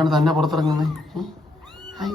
ആണ് തന്നെ പുറത്തിറങ്ങുന്നത് ഹായ്.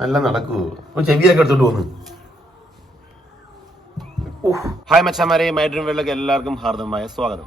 നല്ല നടക്കൂ. ചെവിയൊക്കെ എടുത്തോണ്ട് പോന്നു ഹായ് മച്ചാമാരെ മൈഡ്രീം വേൾഡിലേക്ക് എല്ലാവർക്കും ഹാർദമായ സ്വാഗതം.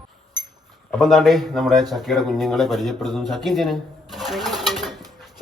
അപ്പം എന്താണ്ടേ? നമ്മുടെ ചക്കിയുടെ കുഞ്ഞുങ്ങളെ പരിചയപ്പെടുത്തുന്നു. ചക്കിയും ചെയ്യുന്നു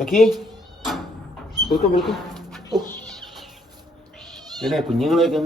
ചക്കി. വെൽക്കം. കുഞ്ഞുങ്ങളെയൊക്കെ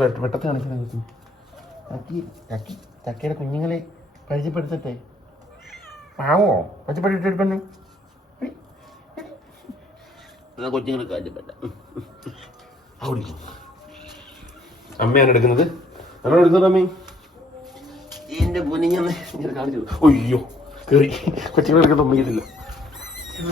വെട്ടത്ത് കാണിക്കാൻ പറ്റും ചക്കി ചക്കി ചക്കയുടെ കുഞ്ഞുങ്ങളെ പരിചയപ്പെടുത്തട്ടെ? പാവോ? പരിചയപ്പെടുത്തിട്ടെടുപ്പന്നെ കൊച്ചുങ്ങളെ പരിചയപ്പെട്ട അവിടെ അമ്മയാണ് എടുക്കുന്നത്. ആണോ എടുക്കുന്നത് അമ്മേ? എന്റെ പൊന്നിങ്ങനെ ഇങ്ങനെ കാണിച്ചു. അയ്യോ കേറി. കൊച്ചുങ്ങളെ എടുക്കാൻ സമ്മതിക്കത്തില്ല.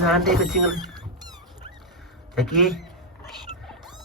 നാട്ടെ കൊച്ചുങ്ങൾ ചക്കി.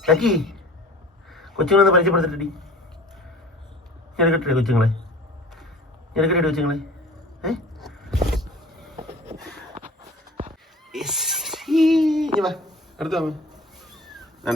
ചക്കി. കൊച്ചുങ്ങളൊന്ന് പരിചയപ്പെടുത്തിട്ടി ഞാൻ കെട്ടില്ലേ കൊച്ചുങ്ങളെ ഞാൻ എടുക്കട്ടെ കൊച്ചുങ്ങളെ ഏ അടുത്ത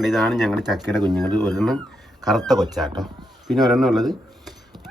ഇതാണ് ഞങ്ങളുടെ ചക്കയുടെ കുഞ്ഞുങ്ങൾ ഒരെണ്ണം കറുത്ത കൊച്ചാട്ടോ പിന്നെ ഒരെണ്ണം ഉള്ളത്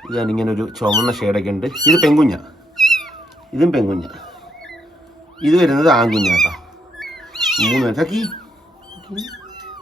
ഇതാണിങ്ങനെ ഒരു ചുവന്ന ഷെയ്ഡൊക്കെ ഉണ്ട് ഇത് പെങ്കുഞ്ഞ ഇതും പെങ്കുഞ്ഞ ഇത് വരുന്നത് ആൺകുഞ്ഞാട്ടോ മൂന്ന് ചക്കി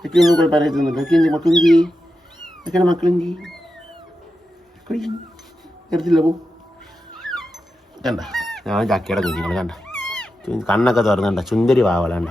ചക്കി ഒന്നും കൂടെ പറയത്തുന്നു എന്ത് എന്തി മക്കളെന്തി ചക്കയുടെ മക്കളെന്തി എടുത്തില്ല പോ കണ്ട ഞാൻ ചക്കയുടെ കുഞ്ഞുങ്ങൾ കണ്ട. കണ്ണൊക്കെ തുറന്നണ്ട ചുന്തരി ചുന്ദരി കണ്ട.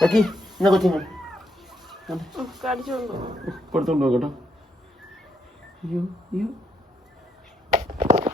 ചക്കി എന്നാ കൊച്ചുങ്ങൾ കൊടുത്തോണ്ട് കേട്ടോ. അയ്യോ അയ്യോ.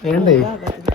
വേണ്ടേ?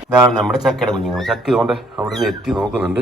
ഇതാണ് നമ്മുടെ ചക്കയുടെ കുഞ്ഞുങ്ങൾ ചക്ക ഇതുകൊണ്ട് അവിടെ നിന്ന് എത്തി നോക്കുന്നുണ്ട്.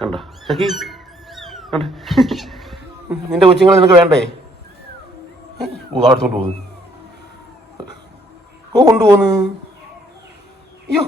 കണ്ടോ? ചക്കി. കണ്ട? നിന്റെ കൊച്ചുങ്ങൾ നിനക്ക് വേണ്ടേ? ഓ അടുത്തോട്ട് പോകുന്നു. ഓ കൊണ്ടുപോകുന്നു അയ്യോ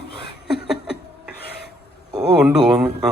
ഓ കൊണ്ടുപോന്ന്. ആ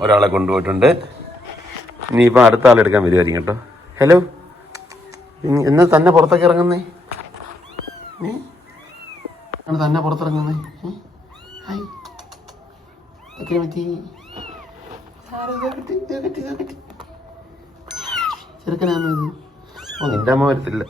ഒരാളെ കൊണ്ടുപോയിട്ടുണ്ട്. ഇനിയിപ്പോൾ അടുത്ത ആളെടുക്കാൻ വരുമായിരിക്കും കേട്ടോ. ഹലോ. ഇനി എന്ന് തന്നെ പുറത്തേക്ക് ഇറങ്ങുന്നേ? ആണ് തന്നെ പുറത്തിറങ്ങുന്നേ? ഹായ്. ഒക്കെ പറ്റി. ചെറുക്കനാണോ ഇത്? ഓ നിന്റെ അമ്മ വരത്തില്ല.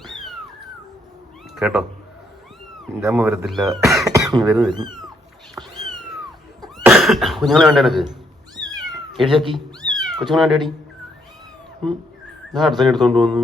കേട്ടോ? നിന്റെ അമ്മ വരത്തില്ല. വരുന്നു വരുന്നു കുഞ്ഞുങ്ങളെ വേണ്ട എനക്ക് എടി ചക്കി കൊച്ചുങ്ങളെ വേണ്ടേടി. ഞാൻ അടുത്തന്നെ എടുത്തോണ്ട് വന്നു.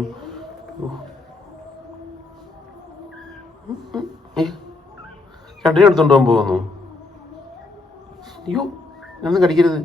രണ്ടിനെ എടുത്തോണ്ട് പോകാൻ പോകുന്നു. അയ്യോ ഞാനൊന്നും കടിക്കരുത്.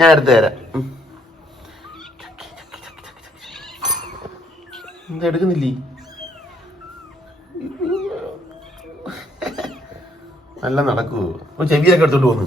ഞാൻ എടുത്തു തരാം. എന്താ എടുക്കുന്നില്ലേ നല്ല നടക്കുവോ ഒരു ചെവിയൊക്കെ എടുത്തോണ്ട് പോന്നു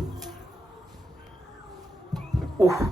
ഓഹ്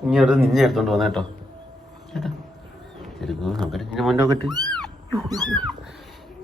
ഇനി എടുത്ത് നിന്നെ എടുത്തോണ്ട് പോന്ന കേട്ടോ കേട്ടോ എടുക്കോ നോക്കട്ടെ നിന്നെ മോന്റെ നോക്കട്ടെ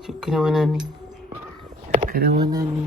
ചുക്കര മോനാനി ചക്കര മോനാനി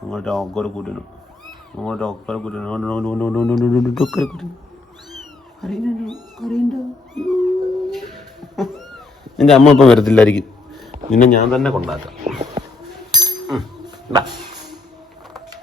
അങ്ങോട്ട് ഒക്കര കൂട്ടണം അങ്ങോട്ട് ഒക്കര കൂട്ടണം ഒക്കര കൂട്ടണം നിന്റെ അമ്മ ഇപ്പം വരത്തില്ലായിരിക്കും. നിന്നെ ഞാൻ തന്നെ കൊണ്ടാക്കാം.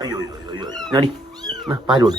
അയ്യോ അയ്യോ അയ്യോ ഞാടി പാൽ കൊടു.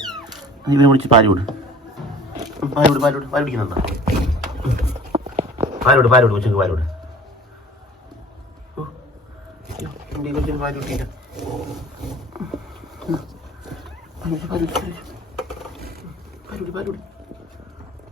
നീ ഇവനെ വിളിച്ച് പാൽ കൊടു. പാൽ കൊടു പാൽ കൊടു. പാൽ കുടിക്കുന്നുണ്ടോ? ഉം. പാൽ കൊടു പാൽ കൊടു. കൊച്ചുങ്ങൾക്ക് പാൽ കൊടു. ഓ, അയ്യോ, എന്റെ ഈ കൊച്ചിന് പാൽ കുടിക്കില്ല പാൽ പാൽ പാൽ പാൽ കുടി, പാൽ കുടി.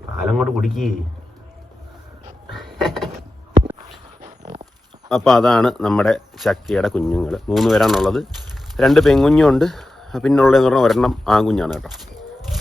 പാലങ്ങോട്ട് കുടിക്കേ. അപ്പോൾ അതാണ് നമ്മുടെ ശക്തിയുടെ കുഞ്ഞുങ്ങൾ മൂന്ന് പേരാണുള്ളത്. രണ്ട് പെൺകുഞ്ഞുണ്ട്. പിന്നുള്ളതെന്ന് പറഞ്ഞാൽ ഒരെണ്ണം ആൺകുഞ്ഞാണ് കേട്ടോ.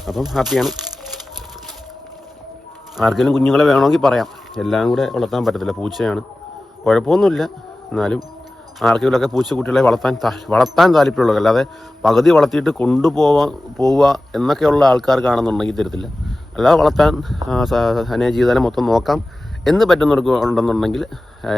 അപ്പം ഹാപ്പിയാണ്. ആർക്കെങ്കിലും കുഞ്ഞുങ്ങളെ വേണമെങ്കിൽ പറയാം. എല്ലാം കൂടെ വളർത്താൻ പറ്റത്തില്ല. പൂച്ചയാണ്. കുഴപ്പമൊന്നുമില്ല. എന്നാലും ആർക്കെങ്കിലുമൊക്കെ പൂച്ചക്കുട്ടികളെ വളർത്താൻ വളർത്താൻ താല്പര്യമുള്ളത് അല്ലാതെ പകുതി വളർത്തിയിട്ട് കൊണ്ടുപോവാ പോവുക എന്നൊക്കെയുള്ള ആൾക്കാർക്കാണെന്നുണ്ടെങ്കിൽ തരത്തില്ല. അല്ലാതെ വളർത്താൻ അനേ ജീവിതം മൊത്തം നോക്കാം. എന്ന് പറ്റുന്നവർക്ക് ഉണ്ടെന്നുണ്ടെങ്കിൽ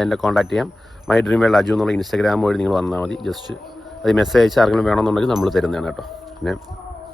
എന്നെ കോൺടാക്ട് ചെയ്യാം. മൈ ഡ്രീം വേൾഡ് അജു എന്നുള്ള ഇൻസ്റ്റാഗ്രാം വഴി നിങ്ങൾ വന്നാൽ മതി. ജസ്റ്റ് അത് മെസ്സേജ് അയച്ച് ആർക്കെങ്കിലും വേണമെന്നുണ്ടെങ്കിൽ നമ്മൾ തരുന്നതാണ് കേട്ടോ. പിന്നെ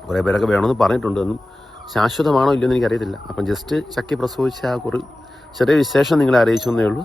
കുറേ പേരൊക്കെ വേണമെന്ന് പറഞ്ഞിട്ടുണ്ട് എന്നും ശാശ്വതമാണോ ഇല്ലയോ എന്ന് എനിക്കറിയത്തില്ല. അപ്പം ജസ്റ്റ് ചക്കി പ്രസവിച്ച ആ കുറു ചെറിയ വിശേഷം നിങ്ങളെ അറിയിച്ചു എന്നേ ഉള്ളൂ.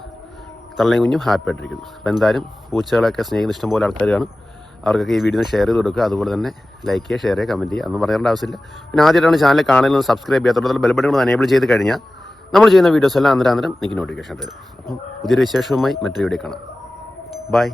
തള്ളയും കുഞ്ഞും ഹാപ്പി ആയിട്ടിരിക്കുന്നു. അപ്പോൾ എന്തായാലും പൂച്ചകളൊക്കെ സ്നേഹിക്കുന്ന ഇഷ്ടംപോലെ ആൾക്കാരാണ് അവർക്കൊക്കെ ഈ വീഡിയോ ഷെയർ ചെയ്ത് കൊടുക്കുക. അതുപോലെ തന്നെ ലൈക്ക് ചെയ്യുക ഷെയർ ചെയ്യുക കമന്റ് ചെയ്യുക അതൊന്നും പറയേണ്ട ആവശ്യമില്ല. പിന്നെ ആദ്യമായിട്ടാണ് ചാനൽ കാണുന്നത് സബ്സ്ക്രൈബ് ചെയ്യുക തുടർന്ന് ബെൽബട്ടൺ ഒന്ന് എനേബിൾ ചെയ്ത് കഴിഞ്ഞാൽ നമ്മൾ ചെയ്യുന്ന വീഡിയോസ് എല്ലാം അന്നേരം അന്നേരം എനിക്ക് നോട്ടിഫിക്കേഷൻ തരും അപ്പം പുതിയൊരു വിശേഷവുമായി മറ്റൊരു വീഡിയോ കാണാം. ബൈ